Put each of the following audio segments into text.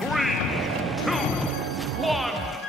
three, two, one,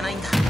ゃないんだ。